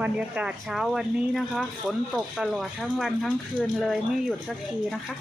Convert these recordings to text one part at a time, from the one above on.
บรรยากาศเช้าวันนี้นะคะ ฝนตกตลอดทั้งวันทั้งคืนเลยไม่หยุดสักทีนะคะ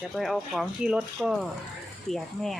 จะไปเอาของที่รถก็เปียกแน่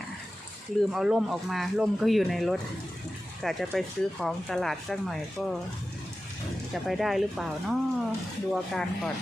ลืมเอาล่มออกมาล่มก็อยู่ในรถกะจะไปซื้อของตลาดสักหน่อยก็ จะไปได้หรือเปล่าเนาะดูอาการก่อน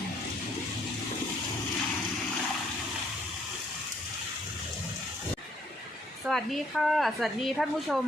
สวัสดีค่ะ สวัสดีท่านผู้ชม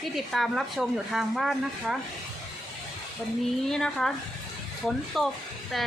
ที่ติดตามรับชมอยู่ทางบ้านนะคะ วันนี้นะคะฝนตกแต่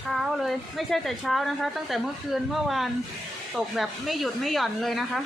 เช้าเลยไม่ใช่แต่เช้านะคะ ตั้งแต่เมื่อคืนเมื่อวานตกแบบไม่หยุดไม่หย่อนเลยนะคะ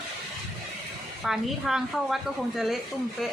ป่านนี้ทางเข้าวัดก็คงจะเละตุ้มเป๊ะ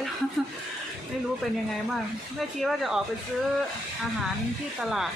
ไม่รู้เป็นยังไงบ้างแม่ชี้ว่าจะออกไปซื้ออาหารที่ตลาด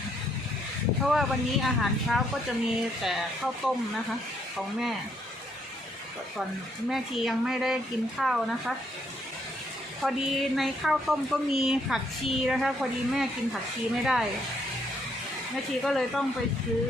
เพราะว่าวันนี้อาหารเช้าก็จะมีแต่ข้าวต้มนะคะ ของแม่ก่อนแม่ชียังไม่ได้กินข้าวนะคะ พอดีในข้าวต้มก็มีผักชีนะคะ พอดีแม่กินผักชีไม่ได้ แม่ชีก็เลยต้องไปซื้อ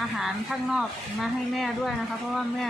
อาหารข้างนอกมาให้แม่ด้วยนะคะ เพราะว่าแม่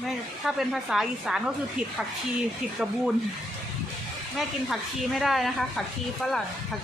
แม่ถ้าเป็นภาษาอีสานก็คือผิดผักชีผิดกระบูนแม่กินผักชีไม่ได้นะคะ ผักชีฝรั่งผัก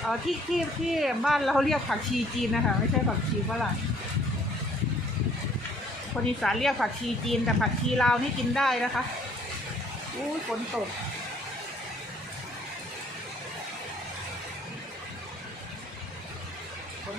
เอ่อที่ที่ที่บ้านเราเรียกผักชีจีนนะคะ ไม่ใช่ผักชีฝรั่งคนอีสานเรียกผักชีจีนแต่ผักชีลาวนี่กินได้นะคะ อู้ยฝนตก ฝน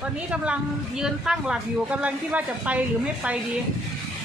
ตอนนี้กำลังยืนตั้งหลักอยู่กำลังคิดว่าจะไปหรือไม่ไปดี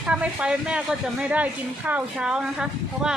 ถ้าไม่ไปแม่ก็จะไม่ได้กินข้าวเช้านะคะ เพราะว่า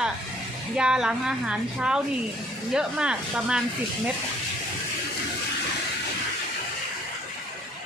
ยาหลังอาหารเช้านี่ เยอะมากประมาณสิบเม็ด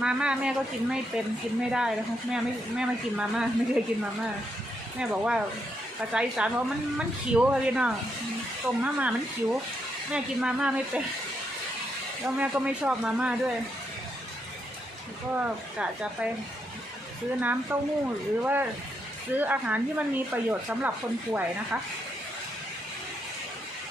มาม่าแม่ก็กินไม่เป็นกินไม่ได้นะคะแม่ไม่แม่ไม่กินมาม่าไม่เคยกินมาม่าแม่บอกว่าภาษาอีสานว่ามันมันขิวค่ะพี่น้องต้มมาม่ามันขิว แม่กินมาม่าไม่เป็นแล้วแม่ก็ไม่ชอบมาม่าด้วยก็กะจะไปซื้อน้ำเต้าหู้หรือว่าซื้ออาหารที่มันมีประโยชน์สำหรับคนป่วยนะคะ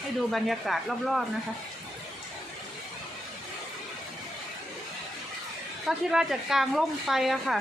ให้ดูบรรยากาศรอบๆนะคะ ก็คิดว่าจะกลางร่มไปอะค่ะ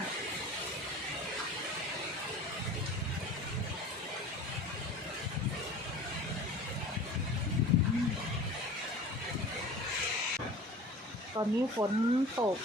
ตอนนี้ฝนตก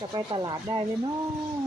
จะไปตลาดได้เลยเนาะ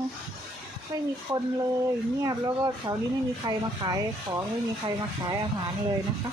ไม่มีคนเลยเงียบแล้วก็แถวนี้ไม่มีใครมาขายของไม่มีใครมาขายอาหารเลยนะคะ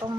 ตรง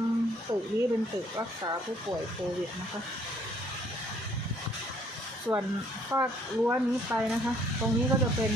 ตึกนี้เป็นตึกรักษาผู้ป่วยโควิดนะคะ ส่วนฝากรั้วนี้ไปนะคะ ตรงนี้ก็จะเป็น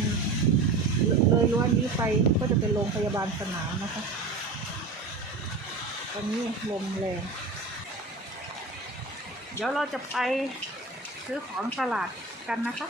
เลยรั้วนี้ไปก็จะเป็นโรงพยาบาลสนามนะคะ ตอนนี้ลมแรงเดี๋ยวเราจะไปซื้อของตลาดกันนะคะ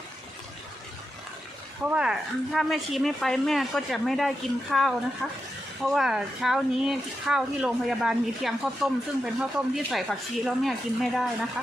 เพราะว่าถ้าแม่ชีไม่ไปแม่ก็จะไม่ได้กินข้าวนะคะ เพราะว่าเช้านี้ข้าวที่โรงพยาบาลมีเพียงข้าวต้ม ซึ่งเป็นข้าวต้มที่ใส่ผักชีแล้วแม่กินไม่ได้นะคะ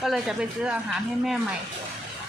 ก็เลยจะไปซื้ออาหารให้แม่ใหม่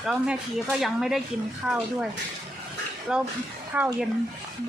แล้วแม่ชีก็ยังไม่ได้กินข้าวด้วยแล้วข้าวเย็น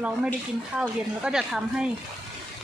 เราไม่ได้กินข้าวเย็นแล้วก็จะทำให้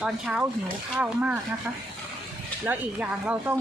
ตอนเช้าหิวข้าวมากนะคะ แล้วอีกอย่างเราต้อง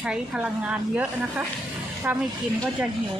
ใช้พลังงานเยอะนะคะ ถ้าไม่กินก็จะหิว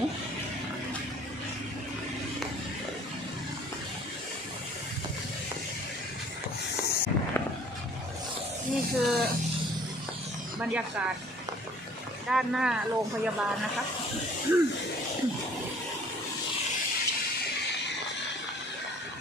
คือบรรยากาศด้านหน้าโรงพยาบาลนะคะ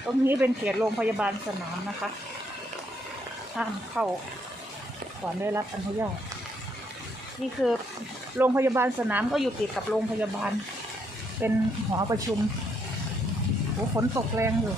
ตรงนี้เป็นเขตโรงพยาบาลสนามนะคะห้ามเข้าก่อนได้รับอนุญาตนี่คือโรงพยาบาลสนามก็อยู่ติดกับโรงพยาบาล เป็นหอประชุมโหฝนตกแรงอยู่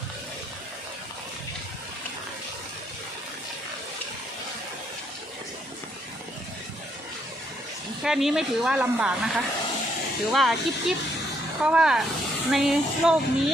แค่นี้ไม่ถือว่าลำบากนะคะ ถือว่าจิ๊บจิ๊บเพราะว่าในโลกนี้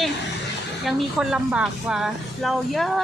ยังมีคนลำบากกว่า เราเยอะ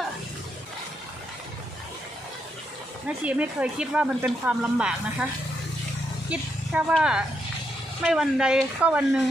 แม่ชีไม่เคยคิดว่ามันเป็นความลำบากนะคะ คิดแค่ว่าไม่วันใดก็วันหนึ่ง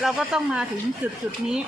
เราก็ต้องมาถึงจุดจุดนี้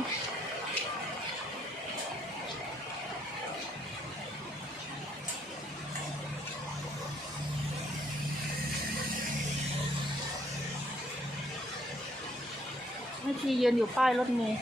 แม่ยืนอยู่ป้ายรถเมล์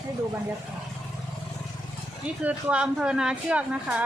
ให้ดูบรรยากาศนี่คือตัวอำเภอนาเชือกนะคะ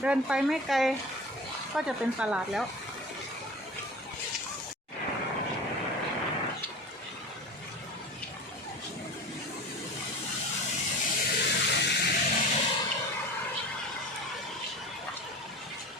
เดินไปไม่ไกลก็จะเป็นตลาดแล้ว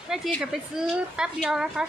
แม่ชีจะไปซื้อแป๊บเดียวนะคะ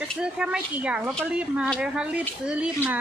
จะซื้อแค่ไม่กี่อย่างแล้วก็รีบมาเลยนะคะ รีบซื้อรีบมา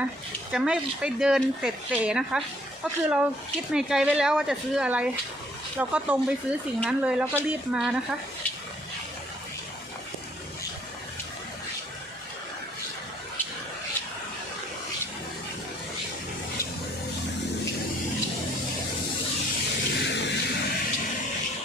จะไม่ไปเดินเตะเตะนะคะ ก็คือเราคิดในใจไว้แล้วว่าจะซื้ออะไร เราก็ตรงไปซื้อสิ่งนั้นเลยแล้วก็รีบมานะคะ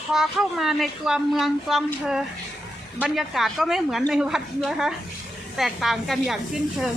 พอเข้ามาในตัวเมืองตัวอำเภอบรรยากาศก็ไม่เหมือนในวัดนะคะ แตกต่างกันอย่างสิ้นเชิง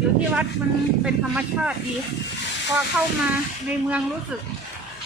อยู่ที่วัดมันเป็นธรรมชาติดี พอเข้ามาในเมืองรู้สึก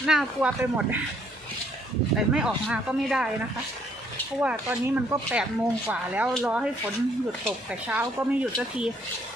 น่ากลัวไปหมด แต่ไม่ออกมาก็ไม่ได้นะคะ เพราะว่าตอนนี้มันก็แปดโมงกว่าแล้วรอให้ฝนหยุดตกแต่เช้าก็ไม่หยุดสักที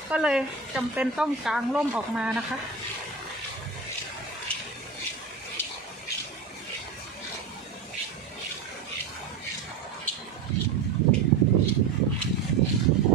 ก็เลยจำเป็นต้องกางร่มออกมานะคะ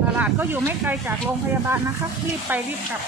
ตลาดก็อยู่ไม่ไกลจากโรงพยาบาลนะคะ รีบไปรีบกลับ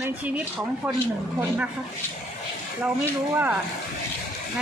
ในชีวิตของคนหนึ่งคนนะคะ เราไม่รู้ว่าใน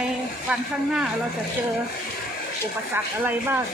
วันข้างหน้าเราจะเจออุปสรรคอะไรบ้าง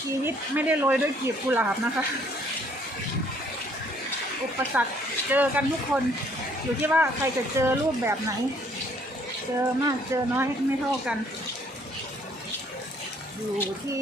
ชีวิตไม่ได้โรยด้วยกีบกุหลาบนะคะ อุปสรรคเจอกันทุกคน อยู่ที่ว่าใครจะเจอรูปแบบไหน เจอมากเจอน้อยไม่เท่ากัน อยู่ที่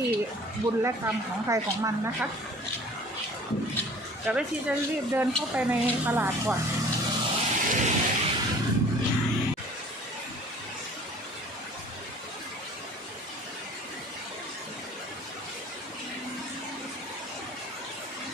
บุญและกรรมของใครของมันนะคะ เดี๋ยวแม่ชีจะรีบเดินเข้าไปในตลาดก่อน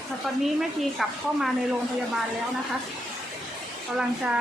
แต่ตอนนี้แม่ชีกลับเข้ามาในโรงพยาบาลแล้วนะคะกำลังจะ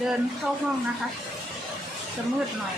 เดินเข้าห้องนะคะ จะมืดหน่อย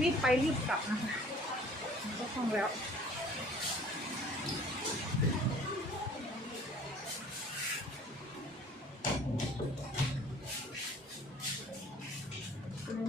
รีบไปรีบกลับนะคะเข้าห้องแล้ว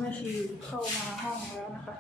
ม่ชีเข้ามาห้องแล้วนะคะ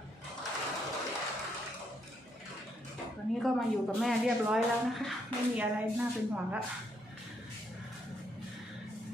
ตอนนี้ก็มาอยู่กับแม่เรียบร้อยแล้วนะคะ ไม่มีอะไรน่าเป็นห่วงละ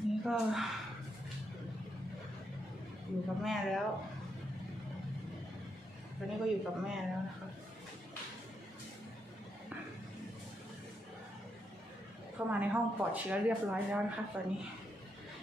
นนี้ก็ อยู่กับแม่แล้ว ตอนนี้ก็อยู่กับแม่แล้วนะคะเข้ามาในห้องปลอดเชื้อเรียบร้อยแล้วนะคะ ตอนนี้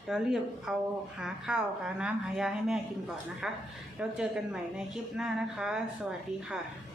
เดี๋ยวรีบเอาหาข้าวหาน้ำหายาให้แม่กินก่อนนะคะ แล้วเจอกันใหม่ในคลิปหน้านะคะ สวัสดีค่ะ